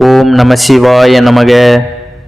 ஓம் நம சிவாய நமக.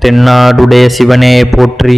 தென்னாடுடைய சிவனே போற்றி.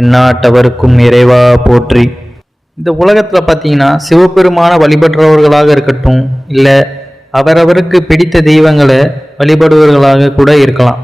எந்நாட்டவருக்கும் இறைவா போற்றி. இந்த உலகத்தில் பார்த்தீங்கன்னா சிவபெருமான வழிபடுறவர்களாக இருக்கட்டும் இல்லை அவரவருக்கு பிடித்த தெய்வங்களை வழிபடுவர்களாக கூட இருக்கலாம்.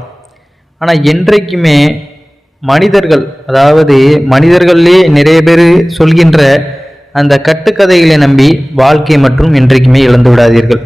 ஆனால் என்றைக்குமே மனிதர்கள் அதாவது மனிதர்களே நிறைய பேர் சொல்கின்ற அந்த கட்டுக்கதைகளை நம்பி வாழ்க்கை மற்றும் என்றைக்குமே இழந்து விடாதீர்கள்.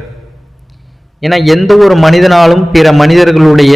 ஏன்னா எந்த ஒரு மனிதனாலும் பிற மனிதர்களுடைய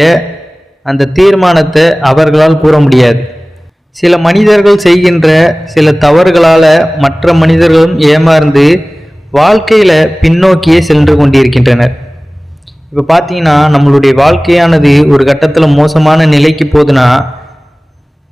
அந்த தீர்மானத்தை அவர்களால் கூற முடியாது. சில மனிதர்கள் செய்கின்ற சில தவறுகளால் மற்ற மனிதர்களும் ஏமாந்து வாழ்க்கையில் பின்னோக்கியே சென்று கொண்டிருக்கின்றனர். இப்போ பார்த்தீங்கன்னா நம்மளுடைய வாழ்க்கையானது ஒரு கட்டத்தில் மோசமான நிலைக்கு போகுதுன்னா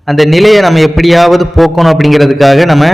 அந்த நிலையை நம்ம எப்படியாவது போக்கணும் அப்படிங்கிறதுக்காக நம்ம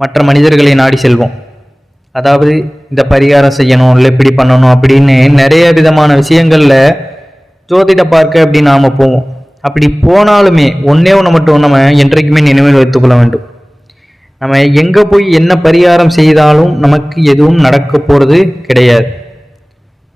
மற்ற மனிதர்களை நாடி செல்வோம். அதாவது இந்த பரிகாரம் செய்யணும் இல்லை இப்படி பண்ணணும் அப்படின்னு நிறைய விதமான விஷயங்களில் ஜோதிட பார்க்க அப்படி நாம் போவோம். அப்படி போனாலுமே ஒன்றே ஒன்று மட்டும் நம்ம என்றைக்குமே நினைவில் வைத்துக்கொள்ள வேண்டும். நம்ம எங்கே போய் என்ன பரிகாரம் செய்தாலும் நமக்கு எதுவும் நடக்க போகிறது கிடையாது.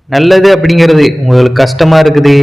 நல்லது அப்படிங்கிறது உங்களுக்கு கஷ்டமாக இருக்குது.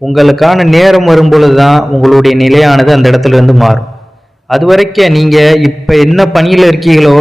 உங்களுக்கான நேரம் வரும்பொழுது தான் உங்களுடைய நிலையானது அந்த இடத்துல இருந்து மாறும். அது வரைக்கும் நீங்கள் இப்போ என்ன பணியில் இருக்கீங்களோ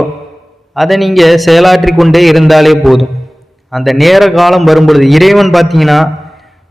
அதை நீங்கள் செயலாற்றி கொண்டே இருந்தாலே போதும். அந்த நேர காலம் வரும்பொழுது இறைவன் பார்த்தீங்கன்னா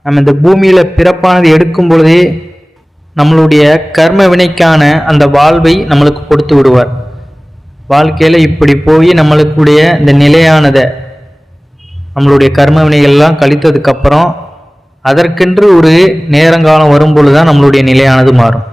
நம்ம இந்த பூமியில் பிறப்பானது எடுக்கும் பொழுதே நம்மளுடைய கர்ம வினைக்கான அந்த வாழ்வை நம்மளுக்கு கொடுத்து விடுவார். வாழ்க்கையில் இப்படி போய் நம்மளுக்குடைய இந்த நிலையானதை நம்மளுடைய கர்ம வினைகள்லாம் கழித்ததுக்கப்புறம் அதற்கென்று ஒரு நேரங்காலம் வரும்பொழுது தான் நம்மளுடைய நிலையானது மாறும்.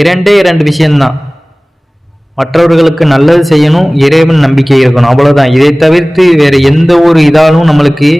இரண்டே இரண்டு விஷயம்தான். மற்றவர்களுக்கு நல்லது செய்யணும் இறைவன் நம்பிக்கை இருக்கணும். அவ்வளோதான் இதை தவிர்த்து வேறு எந்த ஒரு இதாலும் நம்மளுக்கு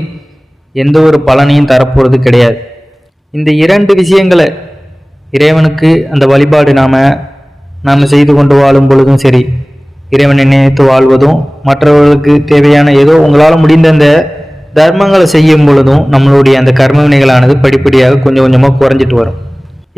எந்த ஒரு பலனையும் தரப்போகிறது கிடையாது. இந்த இரண்டு விஷயங்களை இறைவனுக்கு அந்த வழிபாடு நாம் நாம் செய்து கொண்டு வாழும் பொழுதும் சரி இறைவனை நினைத்து வாழ்வதும் மற்றவர்களுக்கு தேவையான ஏதோ உங்களால் முடிந்த அந்த தர்மங்களை செய்யும் பொழுதும் நம்மளுடைய அந்த கர்ம வினைகளானது படிப்படியாக கொஞ்சம் கொஞ்சமாக குறைஞ்சிட்டு வரும்.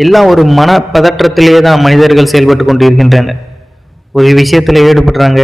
எல்லாம் ஒரு மன பதற்றத்திலேயே தான் மனிதர்கள் செயல்பட்டு கொண்டு இருக்கின்றனர் ஒரு விஷயத்தில் ஈடுபடுறாங்க.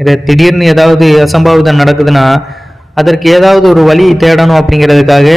இதை திடீர்னு ஏதாவது அசம்பாவிதம் நடக்குதுன்னா அதற்கு ஏதாவது ஒரு வழி தேடணும் அப்படிங்கிறதுக்காக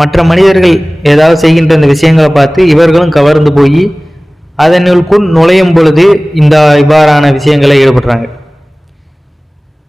மற்ற மனிதர்கள் ஏதாவது செய்கின்ற இந்த விஷயங்களை பார்த்து இவர்களும் கவர்ந்து போய் அதனுக்குள் நுழையும் பொழுது இந்த இவ்வாறான விஷயங்களை ஈடுபடுறாங்க.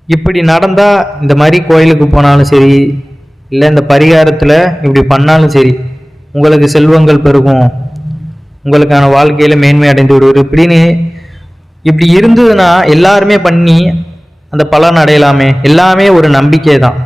இப்படி நடந்தால் இந்த மாதிரி கோயிலுக்கு போனாலும் சரி இல்லை இந்த பரிகாரத்தில் இப்படி பண்ணாலும் சரி உங்களுக்கு செல்வங்கள் பெருகும் உங்களுக்கான வாழ்க்கையில் மேன்மை அடைந்து விடுவார் இப்படின்னு இப்படி இருந்ததுன்னா எல்லாருமே பண்ணி அந்த பலன் அடையலாமே. எல்லாமே ஒரு நம்பிக்கை தான்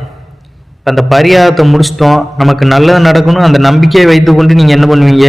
அந்த பரிகாரத்தை முடிச்சிட்டோம். நமக்கு நல்லது நடக்கணும் அந்த நம்பிக்கையை வைத்துக்கொண்டு நீங்கள் என்ன பண்ணுவீங்க?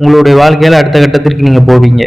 உங்களுடைய வாழ்க்கையில் அடுத்த கட்டத்திற்கு நீங்கள் போவீங்க.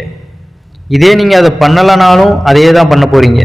இதே நீங்கள் அதை பண்ணலைனாலும் அதே தான் பண்ண போகிறீங்க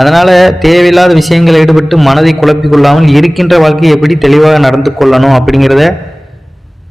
அதனால் தேவையில்லாத விஷயங்களை ஈடுபட்டு மனதை குழப்பிக்கொள்ளாமல் இருக்கின்ற வாழ்க்கையை எப்படி தெளிவாக நடந்து கொள்ளணும் அப்படிங்கிறத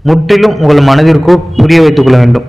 முற்றிலும் உங்கள் மனதிற்கோ புரிய வைத்துக் கொள்ள வேண்டும்.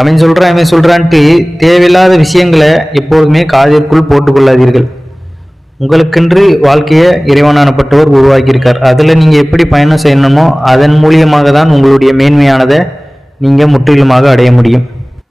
அவன் சொல்கிறான் அவன் சொல்கிறான்ட்டு தேவையில்லாத விஷயங்களை எப்போதுமே காதிற்குள் போட்டுக்கொள்ளாதீர்கள் உங்களுக்கென்று வாழ்க்கையை இறைவனானப்பட்டவர் உருவாக்கியிருக்கார். அதில் நீங்கள் எப்படி பயணம் செய்யணுமோ அதன் மூலியமாக தான் உங்களுடைய மேன்மையானதை நீங்கள் முற்றிலுமாக அடைய முடியும்.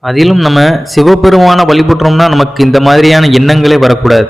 அதிலும் நம்ம சிவபெருமான வழிபட்டுறோம்னா நமக்கு இந்த மாதிரியான எண்ணங்களே வரக்கூடாது.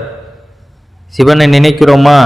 சிவனை நினைக்கிறோமா?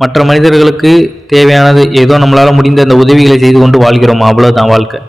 மற்ற மனிதர்களுக்கு தேவையானது ஏதோ நம்மளால் முடிந்த அந்த உதவிகளை செய்து கொண்டு வாழ்கிறோமா? அவ்வளோதான் வாழ்க்கை.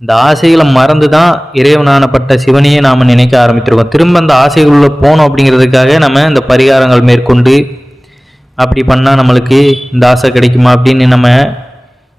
இந்த ஆசைகளை மறந்து தான் இறைவனானப்பட்ட சிவனையே நாம் நினைக்க ஆரம்பித்திருக்கோம். திரும்ப அந்த ஆசைகளுள்ள போனோம் அப்படிங்கிறதுக்காக நம்ம இந்த பரிகாரங்கள் மேற்கொண்டு அப்படி பண்ணால் நம்மளுக்கு இந்த ஆசை கிடைக்குமா அப்படின்னு நம்ம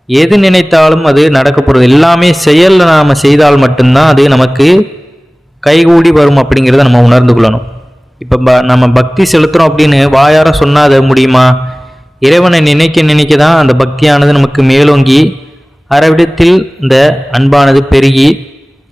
எது நினைத்தாலும் அது நடக்க போகிறது எல்லாமே செயலில் நாம் செய்தால் மட்டும்தான் அது நமக்கு கைகூடி வரும் அப்படிங்கிறத நம்ம உணர்ந்து கொள்ளணும். இப்போ ப நம்ம பக்தி செலுத்துகிறோம் அப்படின்னு வாயார சொன்னால் அது முடியுமா? இறைவனை நினைக்க நினைக்க தான் அந்த பக்தியானது நமக்கு மேலோங்கி அறவிடத்தில் இந்த அன்பானது பெருகி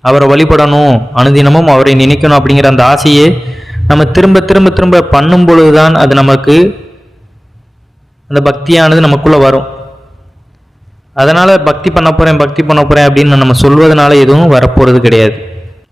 அவரை வழிபடணும் அனுதினமும் அவரை நினைக்கணும் அப்படிங்கிற அந்த ஆசையை நம்ம திரும்ப திரும்ப திரும்ப பண்ணும் பொழுதுதான் அது நமக்கு அந்த பக்தியானது நமக்குள்ளே வரும். அதனால் பக்தி பண்ண போகிறேன் பக்தி பண்ண போகிறேன் அப்படின்னு நம்ம சொல்வதனால எதுவும் வரப்போகிறது கிடையாது.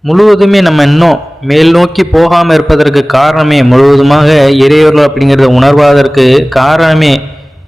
முழுவதுமே நம்ம இன்னும் மேல் நோக்கி போகாமல் இருப்பதற்கு காரணமே முழுவதுமாக இறையவர்கள் அப்படிங்கிறத உணர்வாதற்கு காரணமே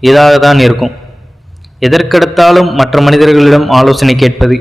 இதாக தான் இருக்கும். எதற்கெடுத்தாலும் மற்ற மனிதர்களிடம் ஆலோசனை கேட்பது.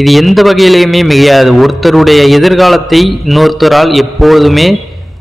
இது எந்த வகையிலையுமே மிகையாது. ஒருத்தருடைய எதிர்காலத்தை இன்னொருத்தரால் எப்போதுமே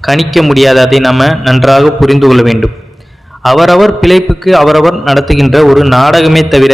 கணிக்க முடியாது. அதை நம்ம நன்றாக புரிந்து கொள்ள வேண்டும். அவரவர் பிழைப்புக்கு அவரவர் நடத்துகின்ற ஒரு நாடகமே தவிர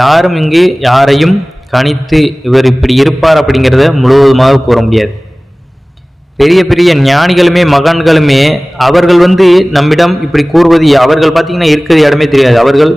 யாரும் இங்கு யாரையும் கணித்து இவர் இப்படி இருப்பார் அப்படிங்கிறத முழுவதுமாக கூற முடியாது. பெரிய பெரிய ஞானிகளுமே மகான்களுமே அவர்கள் வந்து நம்மிடம் இப்படி கூறுவது அவர்கள் பார்த்திங்கன்னா இருக்கிற இடமே தெரியாது. அவர்கள்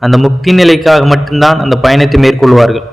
அந்த முக்தி நிலைக்காக மட்டும்தான் அந்த பயணத்தை மேற்கொள்வார்கள்.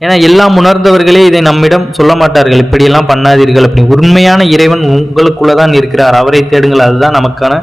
ஏன்னா எல்லாம் உணர்ந்தவர்களே இதை நம்மிடம் சொல்ல மாட்டார்கள். இப்படியெல்லாம் பண்ணாதீர்கள் அப்படி. உண்மையான இறைவன் உங்களுக்குள்ளே தான் இருக்கிறார். அவரை தேடுங்கள். அதுதான் நமக்கான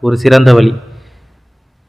ஒரு சிறந்த வழி.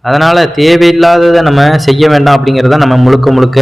அதனால் தேவையில்லாததை நம்ம செய்ய வேண்டாம் அப்படிங்கிறத நம்ம முழுக்க முழுக்க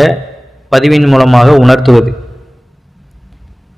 பதிவின் மூலமாக உணர்த்துவது.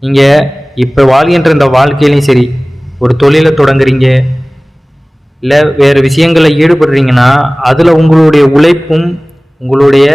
நீங்கள் இப்போ வாழ்கின்ற இந்த வாழ்க்கையிலையும் சரி ஒரு தொழிலை தொடங்குறீங்க இல்லை வேறு விஷயங்களில் ஈடுபடுறீங்கன்னா அதில் உங்களுடைய உழைப்பும் உங்களுடைய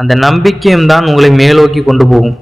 அந்த நம்பிக்கையும் தான் உங்களை மேலோக்கி கொண்டு போகும்.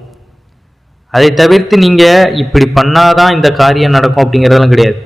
அதை தவிர்த்து நீங்கள் இப்படி பண்ணாதான் இந்த காரியம் நடக்கும் அப்படிங்கிறதெல்லாம் கிடையாது.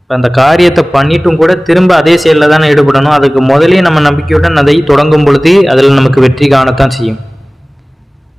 இப்போ அந்த காரியத்தை பண்ணிட்டும் கூட திரும்ப அதே செயலில் தானே ஈடுபடணும். அதுக்கு முதலே நம்ம நம்பிக்கையுடன் அதை தொடங்கும் பொழுது அதில் நமக்கு வெற்றி காணத்தான் செய்யும்.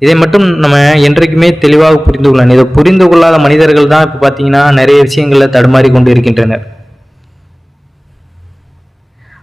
இதை மட்டும் நம்ம என்றைக்குமே தெளிவாக புரிந்து கொள்ளணும். இதை புரிந்து கொள்ளாத மனிதர்கள் தான் இப்போ பார்த்தீங்கன்னா நிறைய விஷயங்களில் தடுமாறி கொண்டு இருக்கின்றனர்.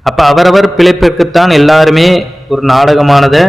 அப்போ அவரவர் பிழைப்பிற்குத்தான் எல்லாருமே ஒரு நாடகமானதை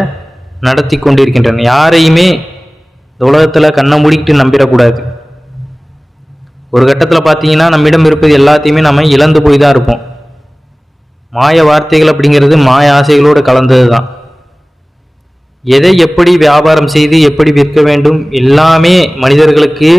நடத்தி கொண்டிருக்கின்றனர். யாரையுமே இந்த உலகத்தில் கண்ணை மூடிக்கிட்டு நம்பிடக்கூடாது. ஒரு கட்டத்தில் பார்த்தீங்கன்னா நம்மிடம் இருப்பது எல்லாத்தையுமே நம்ம இழந்து போய் தான் இருப்போம். மாய வார்த்தைகள் அப்படிங்கிறது மாய ஆசைகளோடு கலந்தது தான் எதை எப்படி வியாபாரம் செய்து எப்படி விற்க வேண்டும் எல்லாமே மனிதர்களுக்கு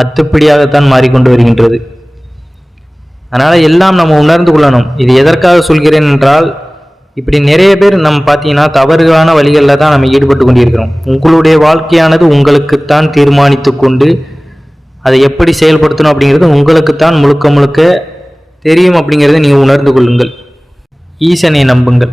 அத்துப்படியாகத்தான் மாறிக்கொண்டு வருகின்றது. அதனால் எல்லாம் நம்ம உணர்ந்து கொள்ளணும். இது எதற்காக சொல்கிறேன் என்றால் இப்படி நிறைய பேர் நம்ம பார்த்தீங்கன்னா தவறுகளான வழிகளில் தான் நம்ம ஈடுபட்டு கொண்டிருக்கிறோம். உங்களுடைய வாழ்க்கையானது உங்களுக்குத்தான் தீர்மானித்து கொண்டு அதை எப்படி செயல்படுத்தணும் அப்படிங்கிறது உங்களுக்குத்தான் முழுக்க முழுக்க தெரியும் அப்படிங்கிறத நீங்கள் உணர்ந்து கொள்ளுங்கள். ஈசனை நம்புங்கள்.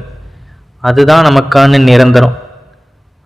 அதுதான் நமக்கான நிரந்தரம்.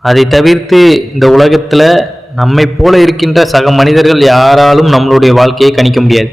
அதை தவிர்த்து இந்த உலகத்தில் நம்மை போல இருக்கின்ற சக மனிதர்கள் யாராலும் நம்மளுடைய வாழ்க்கையை கணிக்க முடியாது.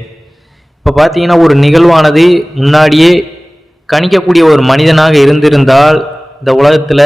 இப்போ பார்த்தீங்கன்னா ஒரு நிகழ்வானது முன்னாடியே கணிக்கக்கூடிய ஒரு மனிதனாக இருந்திருந்தால் இந்த உலகத்தில்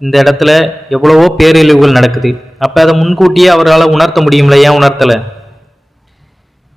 இந்த இடத்துல எவ்வளவோ பேரழிவுகள் நடக்குது. அப்போ அதை முன்கூட்டியே அவரால் உணர்த்த முடியும்ல? ஏன் உணர்த்தலை?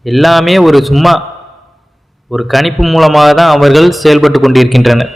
எல்லாமே ஒரு சும்மா ஒரு கணிப்பு மூலமாக தான் அவர்கள் செயல்பட்டு கொண்டிருக்கின்றனர்.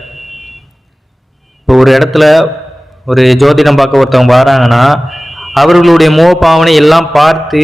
இப்போ ஒரு இடத்துல ஒரு ஜோதிடம் பார்க்க ஒருத்தவங்க வராங்கன்னா அவர்களுடைய முகப்பாவனை எல்லாம் பார்த்து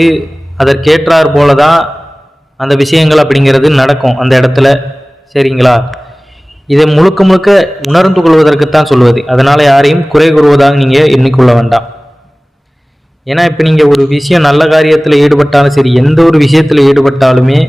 அதற்கேற்றார் போல தான் அந்த விஷயங்கள் அப்படிங்கிறது நடக்கும் அந்த இடத்துல. சரிங்களா? இதை முழுக்க முழுக்க உணர்ந்து கொள்வதற்குத்தான் சொல்வது. அதனால் யாரையும் குறை கூறுவதாக நீங்கள் எண்ணிக்கொள்ள வேண்டாம். ஏன்னா இப்போ நீங்கள் ஒரு விஷயம் நல்ல காரியத்தில் ஈடுபட்டாலும் சரி எந்த ஒரு விஷயத்தில் ஈடுபட்டாலுமே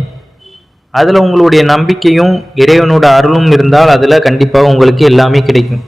அதில் உங்களுடைய நம்பிக்கையும் இறைவனோட அருளும் இருந்தால் அதில் கண்டிப்பாக உங்களுக்கு எல்லாமே கிடைக்கும்.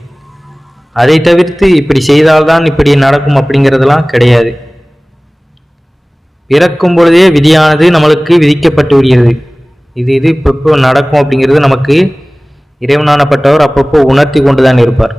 அதை தவிர்த்து இப்படி செய்தால்தான் இப்படி நடக்கும் அப்படிங்கிறதெல்லாம் கிடையாது. பிறக்கும் பொழுதே விதியானது நம்மளுக்கு விதிக்கப்பட்டு விடுகிறது இது இது இப்போ நடக்கும் அப்படிங்கிறது நமக்கு இறைவனானப்பட்டவர் அப்பப்போ உணர்த்தி கொண்டு தான் இருப்பார்.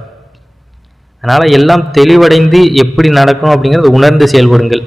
அதனால் எல்லாம் தெளிவடைந்து எப்படி நடக்கும் அப்படிங்கிறத உணர்ந்து செயல்படுங்கள்.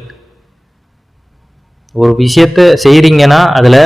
ஒரு விஷயத்த செய்கிறீங்கன்னா அதில்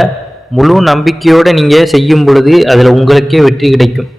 முழு நம்பிக்கையோடு நீங்கள் செய்யும் பொழுது அதில் உங்களுக்கே வெற்றி கிடைக்கும்.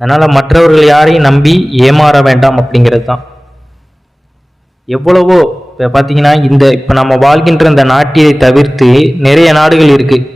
அதனால் மற்றவர்கள் யாரையும் நம்பி ஏமாற வேண்டாம் அப்படிங்கிறது தான். எவ்வளவோ இப்போ பார்த்தீங்கன்னா இந்த இப்போ நம்ம வாழ்கின்ற இந்த நாட்டியை தவிர்த்து நிறைய நாடுகள் இருக்குது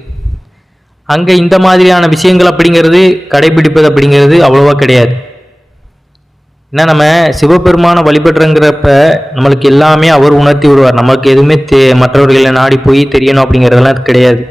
அங்கே இந்த மாதிரியான விஷயங்கள் அப்படிங்கிறது கடைபிடிப்பது அப்படிங்கிறது அவ்வளோவா கிடையாது. ஏன்னா நம்ம சிவபெருமான வழிபடுறங்கிறப்ப நம்மளுக்கு எல்லாமே அவர் உணர்த்தி விடுவார். நமக்கு எதுவுமே தே மற்றவர்களை நாடி போய் தெரியணும் அப்படிங்கிறதெல்லாம் கிடையாது.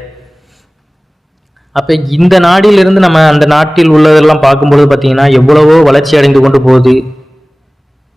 அப்போ இந்த நாடிலிருந்து நம்ம அந்த நாட்டில் உள்ளதெல்லாம் பார்க்கும்பொழுது பார்த்தீங்கன்னா எவ்வளவோ வளர்ச்சி அடைந்து கொண்டு போகுது.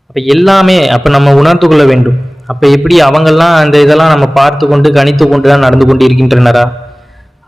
அப்போ எல்லாமே அப்போ நம்ம உணர்ந்து கொள்ள வேண்டும். அப்போ எப்படி அவங்கெல்லாம் அந்த இதெல்லாம் நம்ம பார்த்து கொண்டு கணித்து கொண்டு தான் நடந்து கொண்டு இருக்கின்றனரா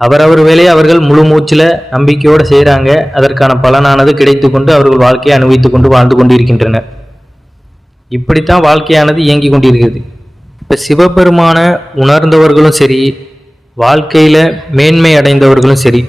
அவரவர் வேலையை அவர்கள் முழு மூச்சில் நம்பிக்கையோடு செய்கிறாங்க அதற்கான பலனானது கிடைத்து கொண்டு அவர்கள் வாழ்க்கையை அனுபவித்து கொண்டு வாழ்ந்து கொண்டு இருக்கின்றனர் இப்படித்தான் வாழ்க்கையானது இயங்கி கொண்டிருக்கிறது. இப்போ சிவபெருமான உணர்ந்தவர்களும் சரி வாழ்க்கையில் மேன்மை அடைந்தவர்களும் சரி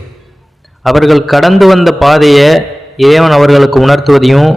அவர்கள் கடந்து வந்த பாதையை இறைவன் அவர்களுக்கு உணர்த்துவதையும்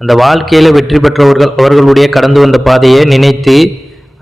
அந்த வாழ்க்கையில் வெற்றி பெற்றவர்கள் அவர்களுடைய கடந்து வந்த பாதையை நினைத்து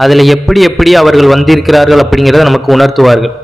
அதில் எப்படி எப்படி அவர்கள் வந்திருக்கிறார்கள் அப்படிங்கிறத நமக்கு உணர்த்துவார்கள்.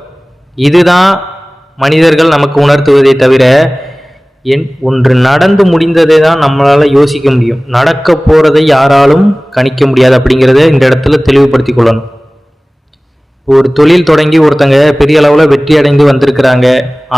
இதுதான் மனிதர்கள் நமக்கு உணர்த்துவதை தவிர என் ஒன்று நடந்து முடிந்ததை தான் நம்மளால் யோசிக்க முடியும். நடக்க போகிறதை யாராலும் கணிக்க முடியாது அப்படிங்கிறத இந்த இடத்துல தெளிவுபடுத்தி கொள்ளணும். ஒரு தொழில் தொடங்கி ஒருத்தங்க பெரிய அளவில் வெற்றி அடைந்து வந்திருக்கிறாங்க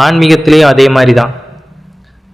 ஆன்மீகத்திலேயும் அதே மாதிரி தான்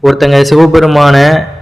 ஒருத்தங்க சிவபெருமான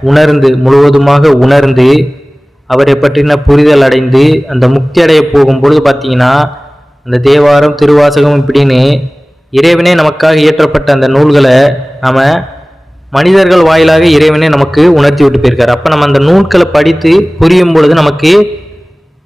உணர்ந்து முழுவதுமாக உணர்ந்து அவரை பற்றின புரிதல் அடைந்து அந்த முக்தி அடைய போகும்பொழுது பார்த்தீங்கன்னா அந்த தேவாரம் திருவாசகம் இப்படின்னு இறைவனே நமக்காக இயற்றப்பட்ட அந்த நூல்களை நாம் மனிதர்கள் வாயிலாக இறைவனே நமக்கு உணர்த்தி விட்டு போயிருக்காரு. அப்போ நம்ம அந்த நூல்களை படித்து புரியும் பொழுது நமக்கு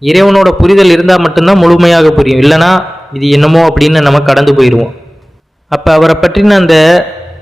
இறைவனோட புரிதல் இருந்தால் மட்டும்தான் முழுமையாக புரியும். இல்லைன்னா இது என்னமோ அப்படின்னு நம்ம கடந்து போயிடுவோம் அப்போ அவரை பற்றின அந்த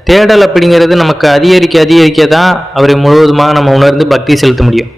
தேடல் அப்படிங்கிறது நமக்கு அதிகரிக்க அதிகரிக்க தான் அவரை முழுவதுமாக நம்ம உணர்ந்து பக்தி செலுத்த முடியும்.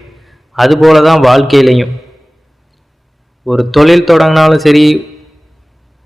அதுபோல தான் வாழ்க்கையிலையும். ஒரு தொழில் தொடங்கினாலும் சரி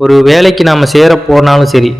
ஒரு வேலைக்கு நாம் சேர போனாலும் சரி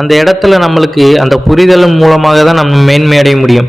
அந்த இடத்துல நம்மளுக்கு அந்த புரிதலின் மூலமாக தான் நம்ம மேன்மை அடைய முடியும்.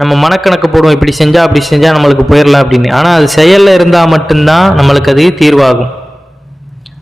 நம்ம மனக்கணக்கு போடுவோம் இப்படி செஞ்சால் அப்படி செஞ்சால் நம்மளுக்கு போயிடலாம் அப்படின்னு. ஆனால் அது செயலில் இருந்தால் மட்டும்தான் நம்மளுக்கு அது தீர்வாகும்.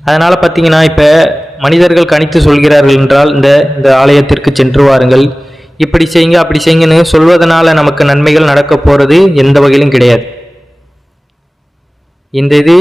அதனால் பார்த்தீங்கன்னா இப்போ மனிதர்கள் கணித்து சொல்கிறார்கள் என்றால் இந்த இந்த ஆலயத்திற்கு சென்று வாருங்கள். இப்படி செய்யுங்க அப்படி செய்யுங்கன்னு சொல்வதனால நமக்கு நன்மைகள் நடக்க போகிறது எந்த வகையிலும் கிடையாது. இந்த இது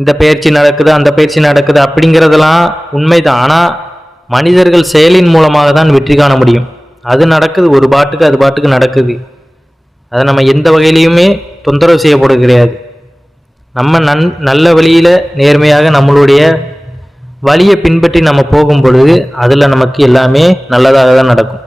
இந்த பயிற்சி நடக்குது அந்த பயிற்சி நடக்குது அப்படிங்கிறதெல்லாம் உண்மைதான். ஆனால் மனிதர்கள் செயலின் மூலமாக தான் வெற்றி காண முடியும். அது நடக்குது ஒரு பாட்டுக்கு அது பாட்டுக்கு நடக்குது. அதை நம்ம எந்த வகையிலையுமே தொந்தரவு செய்யப்பட கிடையாது. நம்ம நன் நல்ல வழியில் நேர்மையாக நம்மளுடைய வழியை பின்பற்றி நம்ம போகும் பொழுது அதில் நமக்கு எல்லாமே நல்லதாக தான் நடக்கும்.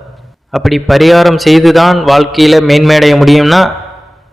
அப்படி பரிகாரம் செய்து தான் வாழ்க்கையில் மேன்மையடைய முடியும்னா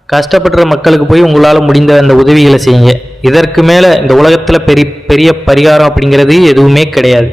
கஷ்டப்படுற மக்களுக்கு போய் உங்களால் முடிந்த அந்த உதவிகளை செய்யுங்க. இதற்கு மேலே இந்த உலகத்தில் பெரிய பெரிய பரிகாரம் அப்படிங்கிறது எதுவுமே கிடையாது.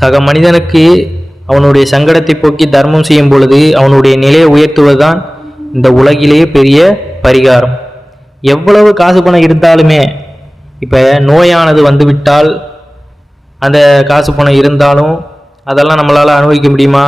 சக மனிதனுக்கு அவனுடைய சங்கடத்தை போக்கி தர்மம் செய்யும் பொழுது அவனுடைய நிலையை உயர்த்துவது தான் இந்த உலகிலேயே பெரிய பரிகாரம். எவ்வளவு காசு பணம் இருந்தாலுமே இப்போ நோயானது வந்துவிட்டால் அந்த காசு பணம் இருந்தாலும் அதெல்லாம் நம்மளால் அனுபவிக்க முடியுமா?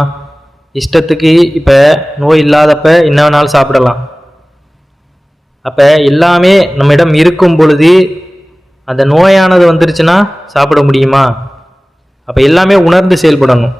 இஷ்டத்துக்கு இப்போ நோய் இல்லாதப்ப என்ன வேணாலும் சாப்பிடலாம். அப்போ எல்லாமே நம்மிடம் இருக்கும் பொழுது அந்த நோயானது வந்துருச்சுன்னா சாப்பிட முடியுமா? அப்போ எல்லாமே உணர்ந்து செயல்படணும்.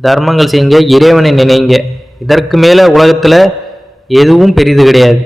தர்மங்கள் செய்யுங்க இறைவனை நினைங்க. இதற்கு மேலே உலகத்தில் எதுவும் பெரிது கிடையாது.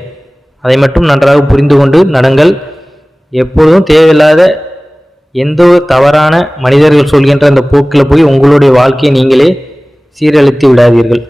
அதை மட்டும் நன்றாக புரிந்து கொண்டு நடங்கள். எப்பொழுதும் தேவையில்லாத எந்த ஒரு தவறான மனிதர்கள் சொல்கின்ற அந்த போக்கில் போய் உங்களுடைய வாழ்க்கையை நீங்களே சீரழித்து விடாதீர்கள்.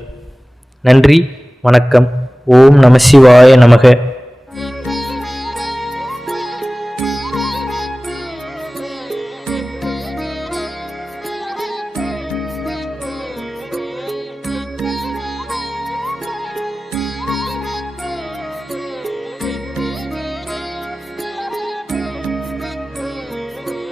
நன்றி வணக்கம். ஓம் நம சிவாய நமக.